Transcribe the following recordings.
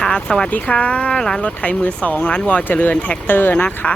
ค่ะ สวัสดีค่ะ ร้านรถไถมือสองร้านวอเจริญแท็กเตอร์นะคะ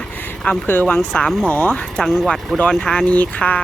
อำเภอวังสามหมอ จังหวัดอุดรธานีค่ะ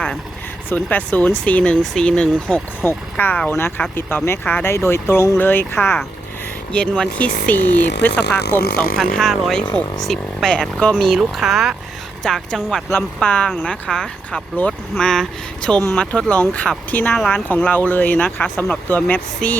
0804141669 นะคะ ติดต่อแม่ค้าได้โดยตรงเลยค่ะ เย็นวันที่ 4 พฤษภาคม 2568 ก็มีลูกค้าจากจังหวัดลำปางนะคะ ขับรถมาชมมาทดลองขับที่หน้าร้านของเราเลยนะคะสำหรับตัว m a x ซี่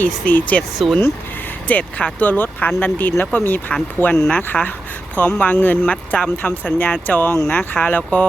470 7 ค่ะ ตัวรถผ่านดันดิน แล้วก็มีผ่านพวนนะคะ พร้อมวางเงินมัดจำทำสัญญาจองนะคะ แล้วก็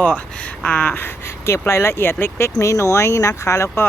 เก็บรายละเอียดเล็ก ๆ น้อยๆนะคะ แล้วก็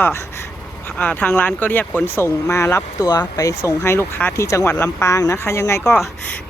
ทางร้านก็เรียกขนส่งมารับตัวไปส่งให้ลูกค้าที่จังหวัดลำปางนะคะ ยังไงก็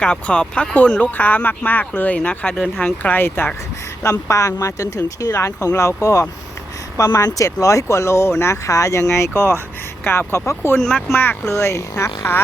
กราบขอบพระคุณลูกค้ามาก ๆเลยนะคะ เดินทางไกลจากลำปางมาจนถึงที่ร้านของเราก็ประมาณ 700 กว่าโลนะคะ ยังไงก็ กราบขอบพระคุณมาก ๆ เลยนะคะ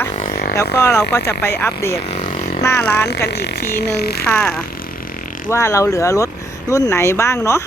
แล้วก็เราก็จะไปอัปเดตหน้าร้านกันอีกทีนึงค่ะ ว่าเราเหลือรถรุ่นไหนบ้างเนาะ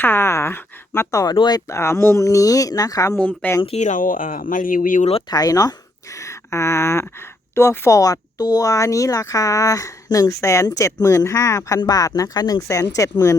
ค่ะมาต่อด้วยมุมนี้นะคะ มุมแปลงที่เรามารีวิวรถไถเนาะตัวฟอร์ด ตัวนี้ราคา 175,000 บาทนะคะ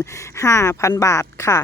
175,000 บาทค่ะ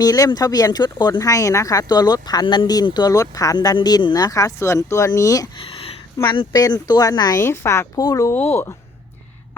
มีเล่มทะเบียนชุดโอนให้นะคะ ตัวรถผ่านดันดิน ตัวรถผ่านดันดินนะคะ ส่วนตัวนี้มันเป็นตัวไหนฝากผู้รู้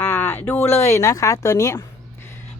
อ่าดูเลยนะคะ ตัวนี้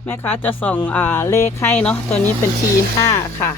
แม่ค้าจะส่องอ่าเลขให้เนาะตัวนี้เป็นทีห้าค่ะ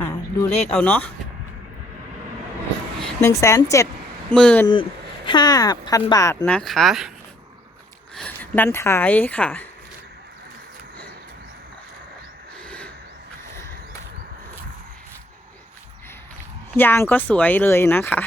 อ่าดูเลขเอาเนาะ หนึ่งแสนเจ็ดหมื่นห้าพันบาทนะคะ ด้านท้ายค่ะ ยางก็สวยเลยนะคะ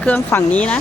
เครื่องฝั่งนี้นะ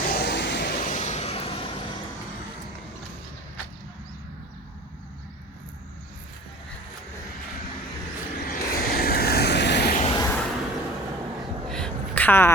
ค่ะ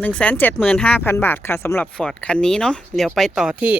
หนึ่งแสนเจ็ดหมื่นห้าพันบาทค่ะสำหรับฟอร์ดคันนี้เนาะเดี๋ยวไปต่อที่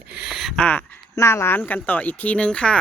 อ่าหน้าร้านกันต่ออีกทีนึงค่ะ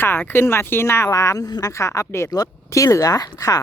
ค่ะขึ้นมาที่หน้าร้านนะคะ อัปเดตรถที่เหลือค่ะ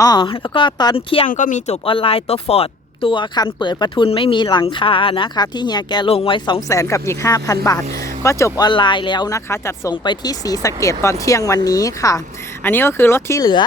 อ๋อแล้วก็ตอนเที่ยงก็มีจบออนไลน์ตัวฟอร์ดตัวคันเปิดประทุนไม่มีหลังคานะคะ ที่เฮียแกลงไว้ 2 0 0แสนกับอีก 5,000 บาท ก็จบออนไลน์แล้วนะคะ จัดส่งไปที่สีสะเกตตอนเที่ยงวันนี้ค่ะ อันนี้ก็คือรถที่เหลือ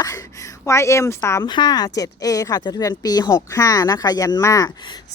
YM 3 5 7 A ค่ะจดทะเบียนปี 65 นะคะ ยันมา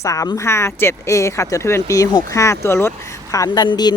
3 5 7 A ค่ะจดทะเบียนปี 65 ตัวรถผ่านดันดิน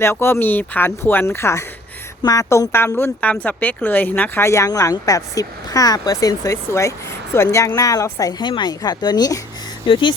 แล้วก็มีผานพวนค่ะ มาตรงตามรุ่นตามสเปคเลยนะคะ ยางหลัง 85%สวยๆ ส่วนยางหน้าเราใส่ให้ใหม่ค่ะ ตัวนี้อยู่ที่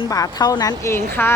399,000 บาทเท่านั้นเองค่ะ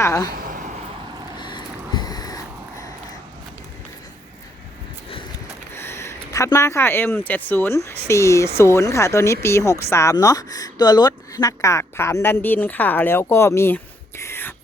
ถัดมาค่ะ M7040 ค่ะ ตัวนี้ปี 63 เนาะตัวรถหน้ากากผานดันดินค่ะ แล้วก็มี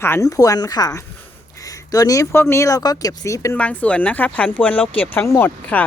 ผันพวนค่ะ ตัวนี้พวกนี้เราก็เก็บสีเป็นบางส่วนนะคะผันพวนเราเก็บทั้งหมดค่ะ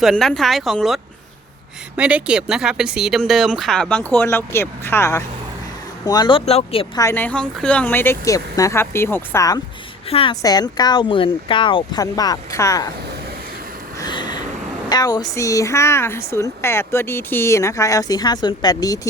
ส่วนด้านท้ายของรถไม่ได้เก็บนะคะ เป็นสีเดิมๆค่ะ บางคนเราเก็บค่ะ หัวรถเราเก็บภายในห้องเครื่องไม่ได้เก็บนะคะ ปี 63 599,000 บาทค่ะ L4508 ตัว DT นะคะ L4508 DT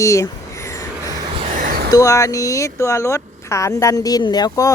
ตัวนี้ตัวรถผานดันดินแล้วก็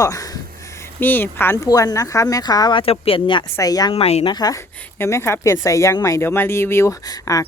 มีผานพวนนะคะแม่ค้าว่าจะเปลี่ยนเนี่ยใส่ยางใหม่นะคะ เดี๋ยวแม่ค้าเปลี่ยนใส่ยางใหม่เดี๋ยวมารีวิว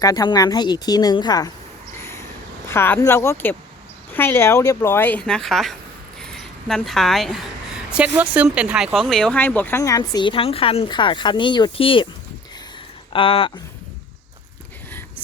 การทำงานให้อีกทีนึงค่ะ ผานเราก็เก็บให้แล้วเรียบร้อยนะคะด้านท้าย เช็ครถซึมเป็นถ่ายของเหลวให้บวกทั้งงานสีทั้งคันค่ะ คันนี้อยู่ที่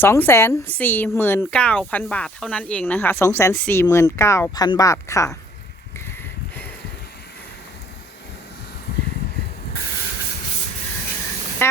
สองแสนสี่หมื่นเก้าพันบาทเท่านั้นเองนะคะสองแสนสี่หมื่นเก้าพันบาทค่ะ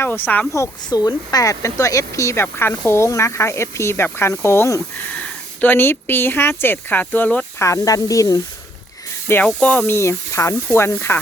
L สามหกศูนย์แปดเป็นตัว SP แบบคันโค้งนะคะ SP แบบคันโค้ง ตัวนี้ปีห้าเจ็ดค่ะ ตัวรถผานดันดิน เดี๋ยวก็มีผานพวนค่ะ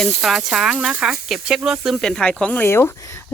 เป็นตราช้างนะคะ เก็บเช็คลวดซึมเป็นถ่ายของเหลว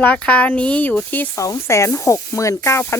ราคานี้อยู่ที่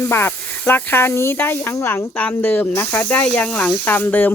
269,000 บาท ราคานี้ได้ยังหลังตามเดิมนะคะ ได้ยังหลังตามเดิม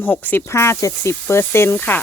65-70เปอร์เซ็นค่ะ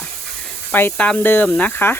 ไปตามเดิมนะคะ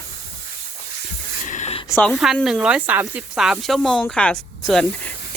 2,133 ชั่วโมงค่ะ ส่วน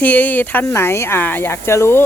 ที่ท่านไหนอ่าอยากจะรู้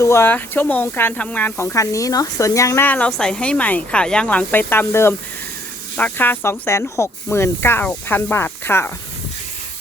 ตัวชั่วโมงการทำงานของคันนี้เนาะส่วนยางหน้าเราใส่ให้ใหม่ค่ะยางหลังไปตามเดิม ราคา 269,000 บาทค่ะ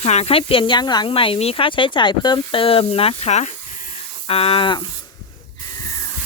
หากให้เปลี่ยนยางหลังใหม่มีค่าใช้จ่ายเพิ่มเติมนะคะอ่า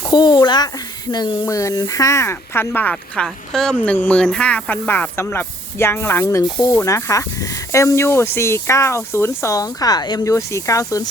คู่ละ 15,000 บาทค่ะ เพิ่ม 15,000 บาทสำหรับยางหลังหนึ่งคู่นะคะ MU 4902 ค่ะ MU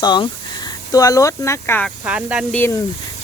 4902 ตัวรถหน้ากากผานดันดิน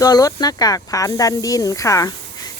ตัวรถหน้ากากผานดันดินค่ะ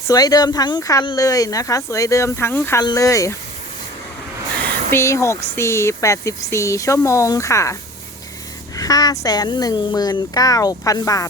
สวยเดิมทั้งคันเลยนะคะ สวยเดิมทั้งคันเลย ปี64 84ชั่วโมงค่ะ519,000บาท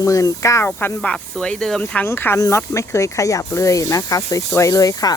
519,000บาท สวยเดิมทั้งคันน็อตไม่เคยขยับเลยนะคะ สวยๆเลยค่ะ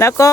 แล้วก็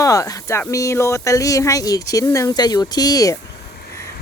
จะมีโรตารี่ให้อีกชิ้นหนึ่งจะอยู่ที่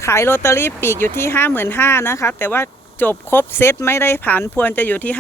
ขายโรตารี่ปีกอยู่ที่55,000นะคะ แต่ว่า จบครบเซตไม่ได้ผ่านพวนจะอยู่ที่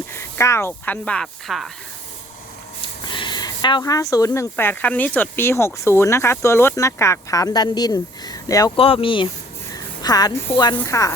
559,000 บาทค่ะ L5018 คันนี้จดปี 60 นะคะ ตัวรถหน้ากากผานดันดิน แล้วก็มีผานพวนค่ะ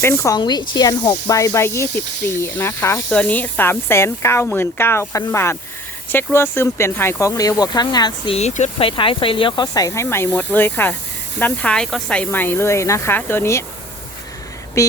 เป็นของวิเชียน 6 ใบใบ 24 นะคะ ตัวนี้ 399,000 บาท เช็คลวดซึมเปลี่ยนถ่ายของเหลวบวกทั้งงานสีชุดไฟท้ายไฟเลี้ยวเขาใส่ให้ใหม่หมดเลยค่ะ ด้านท้ายก็ใส่ใหม่เลยนะคะ ตัวนี้ ปี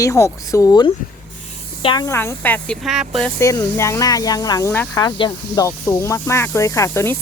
60 ยางหลัง 85เปอร์เซ็นต์ยางหน้ายางหลังนะคะยังดอกสูงมากๆเลยค่ะ ตัวนี้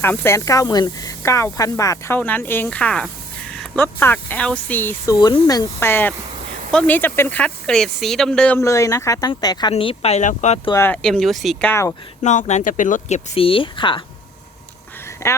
399,000 บาทเท่านั้นเองค่ะ รถตัก L4018 พวกนี้จะเป็นคัดเกรดสีเดิมๆเลยนะคะ ตั้งแต่คันนี้ไปแล้วก็ตัว MU49 นอกนั้นจะเป็นรถเก็บสีค่ะ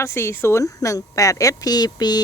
L4018 SP ปี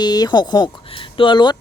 66 ตัวรถ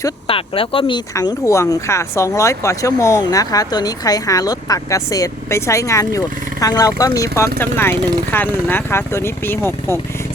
ชุดตักแล้วก็มีถังถ่วงค่ะ 200 กว่าชั่วโมงนะคะ ตัวนี้ใครหารถตักเกษตรไปใช้งานอยู่ ทางเราก็มีพร้อมจำหน่าย 1 คันนะคะ ตัวนี้ปี 66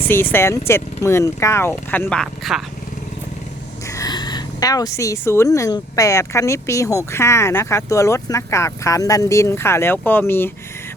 479,000 บาทค่ะ L4018 คันนี้ปี 65 นะคะ ตัวรถหน้ากากผานดันดินค่ะ แล้วก็มี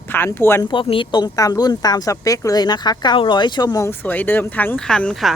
ผานพวนพวกนี้ตรงตามรุ่นตามสเปคเลยนะคะ 900 ชั่วโมงสวยเดิมทั้งคันค่ะ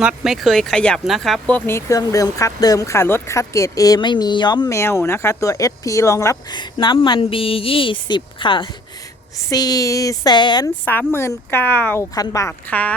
น็อตไม่เคยขยับนะคะ พวกนี้เครื่องเดิมคัดเดิมค่ะ รถคัดเกรด A ไม่มีย้อมแมวนะคะ ตัว SP รองรับน้ำมัน B20 ค่ะ 439,000 บาทค่ะ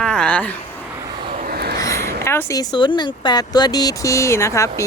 L4018 ตัว DT นะคะ ปี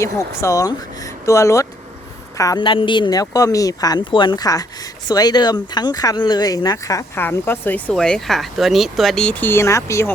62 ตัวรถ ผานดันดินแล้วก็มีผานพวนค่ะ สวยเดิมทั้งคันเลยนะคะ ผานก็สวยๆค่ะ ตัวนี้ตัว DT นะ ปี 62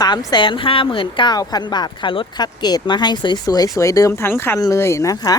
359,000 บาทค่ะ รถคัดเกรดมาให้สวยๆสวยเดิมทั้งคันเลยนะคะ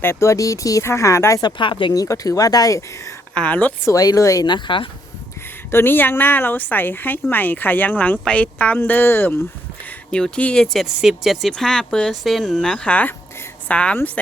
แต่ตัว DT ถ้าหาได้สภาพอย่างนี้ก็ถือว่าได้รถสวยเลยนะคะ ตัวนี้ยางหน้าเราใส่ให้ใหม่ค่ะยางหลังไปตามเดิม อยู่ที่ 70-75เปอร์เซ็นต์นะคะ3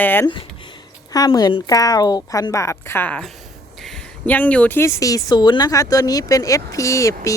แสน59,000บาทค่ะ ยังอยู่ที่ 40 นะคะ ตัวนี้เป็น SP ปี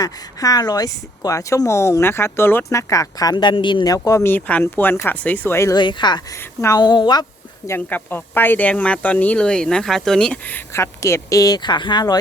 65 500 กว่าชั่วโมงนะคะ ตัวรถหน้ากากผ่านดันดินแล้วก็มีผ่านพวนค่ะ สวย ๆ เลยค่ะ เงาวับอย่างกับออกป้ายแดงมาตอนนี้เลยนะคะ ตัวนี้คัดเกรด A ค่ะ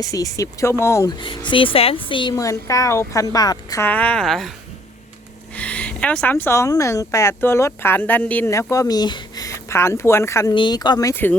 540 ชั่วโมง 449,000 บาทค่ะ L 3 2 1 8 ตัวรถผ่านดันดินแล้วก็มี ผานพวนคันนี้ก็ไม่ถึง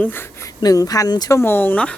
1,000ชั่วโมงเนาะ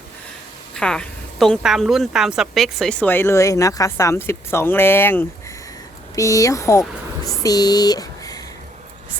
ค่ะ ตรงตามรุ่นตามสเปคสวยๆเลยนะคะ32แรง ปี64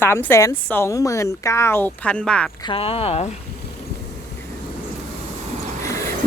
329,000บาทค่ะ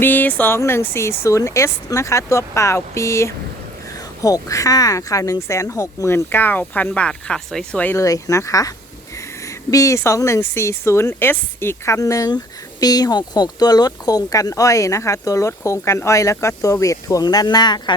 B 2 1 4 0 S นะคะ ตัวเปล่าปี 65 ค่ะ 169,000 บาทค่ะ สวย ๆ เลยนะคะ B 2 1 4 0 S อีกคันหนึ่งปี 66 ตัวรถโครงกันอ้อยนะคะ ตัวรถโครงกันอ้อย แล้วก็ตัวเวทถ่วงด้านหน้าค่ะ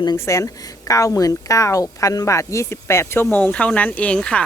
199,000 บาท 28 ชั่วโมงเท่านั้นเองค่ะ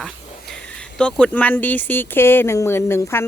ตัวขุดมัน DCK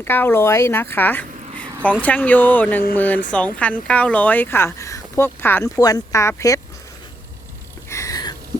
11,900 นะคะ ของช่างโย 12,900 ค่ะ พวกผานพวนตาเพชร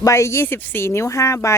ใบ 24 นิ้ว 5 ใบ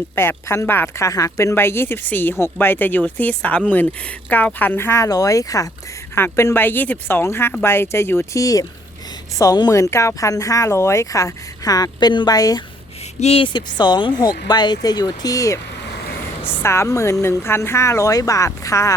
38,000 บาทค่ะ หากเป็นใบ 24 6 ใบจะอยู่ที่ 39,500 ค่ะ หากเป็นใบ 22 5 ใบจะอยู่ที่ 29,500 ค่ะ หากเป็นใบ 22 6 ใบจะอยู่ที่ 31,500 บาทค่ะ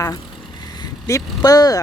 ลิปเปอร์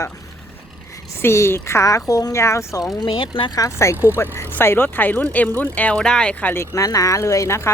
สี่ขาโครงยาว 2 เมตรนะคะ ใส่คูปใส่รถไถรุ่น M รุ่น L ได้ค่ะเหล็กหนาๆเลยนะคะ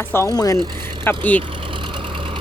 20,000 กับอีก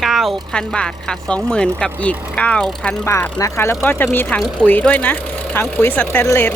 9,000 บาทค่ะ 20,000 กับอีก 9,000 บาทนะคะ แล้วก็จะมีถังปุ๋ยด้วยนะ ถังปุ๋ยสแตนเลส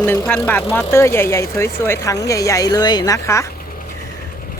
11,000 บาท มอเตอร์ใหญ่ๆ สวยๆ ถังใหญ่ ๆ เลยนะคะ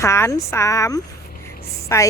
ฐาน 3ใส่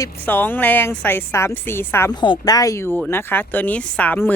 32 แรงใส่ 3 4 3 6 ได้อยู่นะคะ ตัวนี้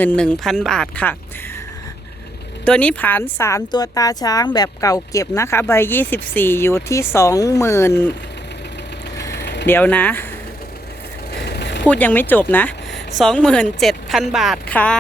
31,000 บาทค่ะ ตัวนี้ผ่านสามตัวตาช้างแบบเก่าเก็บนะคะ ใบยี่สิบสี่อยู่ที่สองหมื่นเดี๋ยวนะ พูดยังไม่จบนะสองหมื่นเจ็ดพันบาทค่ะ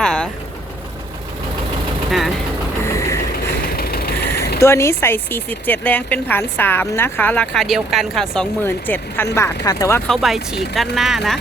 อ่าตัวนี้ใส่ 47 แรงเป็นผ่าน 3 นะคะ ราคาเดียวกันค่ะ 27,000 บาทค่ะ แต่ว่าเขาใบฉีกด้านหน้านะ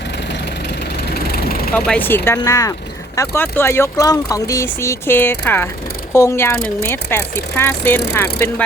เขาใบฉีกด้านหน้า แล้วก็ตัวยกล่องของ DCK ค่ะ ครงยาว1เมตร85 เซนหากเป็นใบ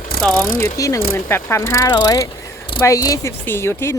22 อยู่ที่ 18,500 ใบ 24 อยู่ที่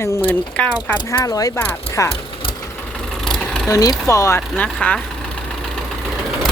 19,500 บาทค่ะ ตัวนี้ฟอร์ดนะคะ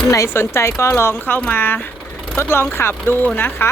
ไหนสนใจก็ลองเข้ามาทดลองขับดูนะคะ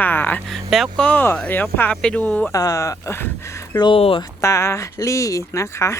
ค่ะแล้วก็เดี๋ยวพาไปดูโลตาลี่นะคะ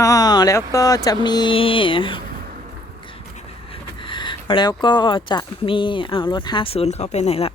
อ๋อแล้วก็จะมี แล้วก็จะมีอ้าวรถ 50 เขาไปไหนละ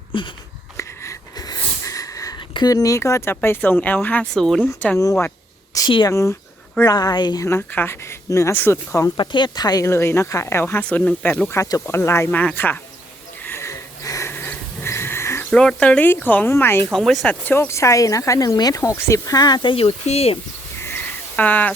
คืนนี้ก็จะไปส่ง L50 จังหวัดเชียงรายนะคะ เหนือสุดของประเทศไทยเลยนะคะ L5018 ลูกค้าจบออนไลน์มาค่ะ โรตารี่ของใหม่ของบริษัทโชคชัยนะคะ1เมตร65 จะอยู่ที่อ่า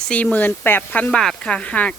48,000บาทค่ะหาก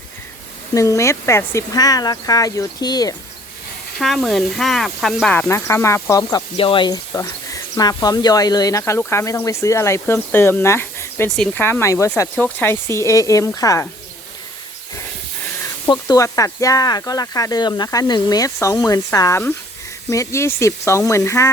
1เมตร85ราคาอยู่ที่55,000บาทนะคะ มาพร้อมกับยอย มาพร้อมยอยเลยนะคะ ลูกค้าไม่ต้องไปซื้ออะไรเพิ่มเติมนะ เป็นสินค้าใหม่บริษัทโชคชัย CAM ค่ะ พวกตัวตัดหญ้าก็ราคาเดิมนะคะ1เมตร23,000 เมตรยี่สิบสองหมื่นห้า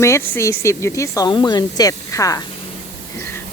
เมตรสี่สิบอยู่ที่สองหมื่นเจ็ดค่ะ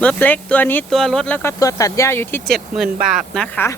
รถเล็กตัวนี้ตัวรถแล้วก็ตัวตัดหญ้าอยู่ที่เจ็ดหมื่นบาทนะคะ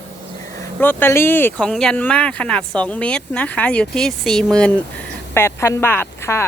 โรตารี่ของยันมาขนาดสองเมตรนะคะ อยู่ที่สี่หมื่นแปดพันบาทค่ะ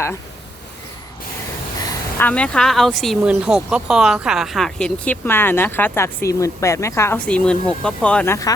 อาแม่ค้าเอาสี่หมื่นหกก็พอค่ะ หากเห็นคลิปมานะคะ จากสี่หมื่นแปดแม่ค้าเอาสี่หมื่นหกก็พอนะคะ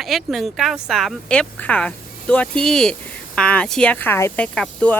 RX 193 F ค่ะ ตัวที่เชียร์ขายไปกับตัว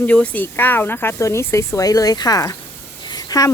MU 49 นะคะ ตัวนี้สวย ๆ เลยค่ะ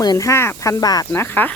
55,000 บาทนะคะ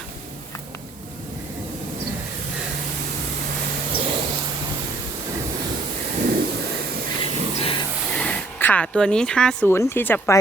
ค่ะตัวนี้ 50 ที่จะไป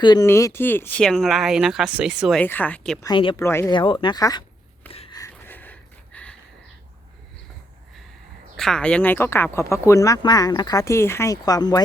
คืนนี้ที่เชียงรายนะคะ สวย ๆ ค่ะ เก็บให้เรียบร้อยแล้วนะคะ ค่ะยังไงก็กราบขอบพระคุณมากๆนะคะ ที่ให้ความไว้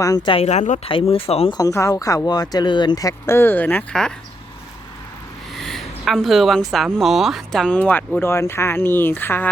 วางใจร้านรถไถมือสองของเราค่ะวอเจริญแท็กเตอร์นะคะอำเภอวังสามหมอจังหวัดอุดรธานีค่ะ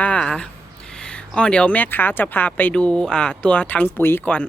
อ๋อเดี๋ยวแม่ค้าจะพาไปดูตัวถังปุ๋ยก่อน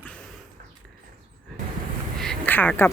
ค่ะกับ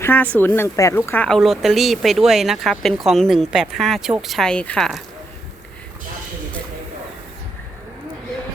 5018 ลูกค้าเอาโรตารี่ไปด้วยนะคะ เป็นของ 185 โชคชัยค่ะ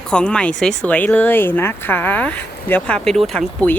ของใหม่สวยๆเลยนะคะ เดี๋ยวพาไปดูถังปุ๋ย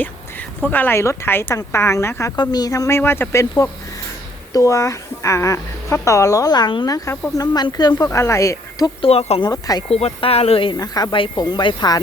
พวกอะไรรถไถต่างๆนะคะ ก็มีทั้งไม่ว่าจะเป็นพวกตัวอ่าข้อต่อล้อหลังนะคะ พวกน้ำมันเครื่องพวกอะไรทุกตัวของรถไถคูบอต้าเลยนะคะ ใบผงใบผาน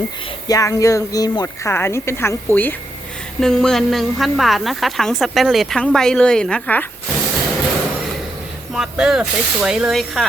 ยางเยิงมีหมดค่ะ อันนี้เป็นถังปุ๋ย 11,000 บาทนะคะ ถังสแตนเลสทั้งใบเลยนะคะ มอเตอร์สวยๆเลยค่ะ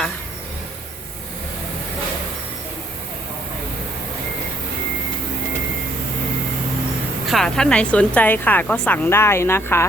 ค่ะ ท่านไหนสนใจค่ะก็สั่งได้นะคะ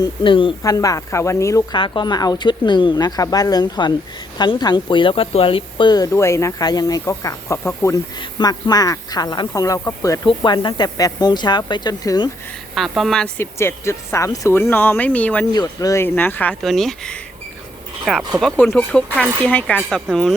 11,000บาทค่ะ วันนี้ลูกค้าก็มาเอาชุดหนึ่งนะคะ บ้านเลืองถอนทั้งถังปุ๋ยแล้วก็ตัวลิปเปอร์ด้วยนะคะ ยังไงก็กราบขอบพระคุณมาก ๆ ค่ะ ร้านของเราก็เปิดทุกวันตั้งแต่8โมงเช้าไปจนถึงประมาณ 17.30 น ไม่มีวันหยุดเลยนะคะ ตัวนี้กราบขอบพระคุณทุกๆท่านที่ให้การสนับสนุน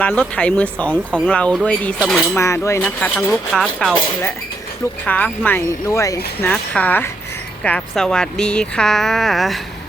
ร้านรถไถมือสองของเราด้วยดีเสมอมาด้วยนะคะ ทั้งลูกค้าเก่าและ ลูกค้าใหม่ด้วยนะคะกราบสวัสดีค่ะ